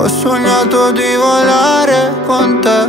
Ho sognato di volare con te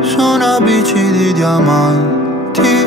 Su una bici di diamanti.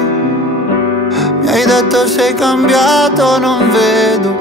Mi hai detto sei cambiato, non vedo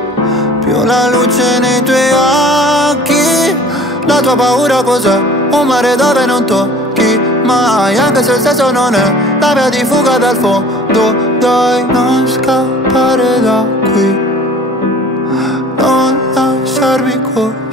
Più la luce nei tuoi occhi. La tua paura cos'è? Un mare dove non tocchi mai Anche se il senso non è la via di fuga dal fondo. Dai, non scappare da qui. Non lasciarmi così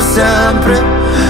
sbaglio sempre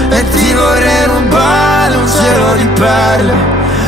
E ti vorrei rubare un cielo di perle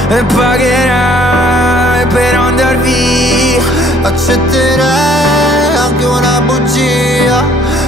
E pagherai per andar via Accetterei anche una bugia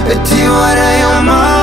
E ti vorrei amare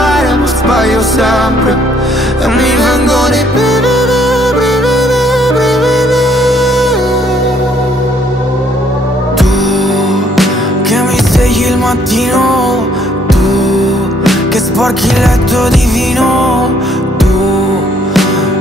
sporchi il letto di vino Tu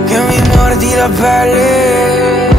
che mi mordi la pelle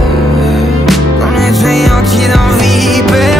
Con i tuoi occhi da vipera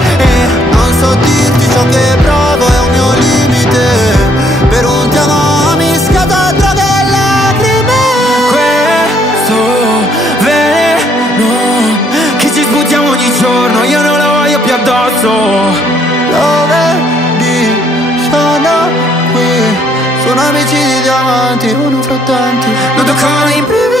tanti. Nudo con i brividi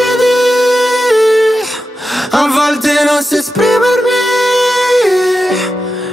A volte non so esprimermi.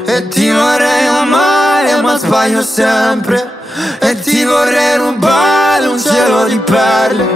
E ti vorrei amare ma sbaglio sempre. E ti vorrei rubare un cielo di perle.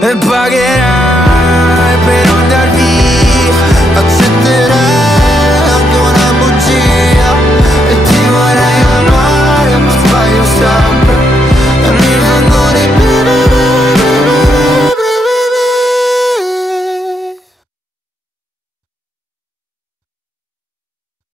E pagherai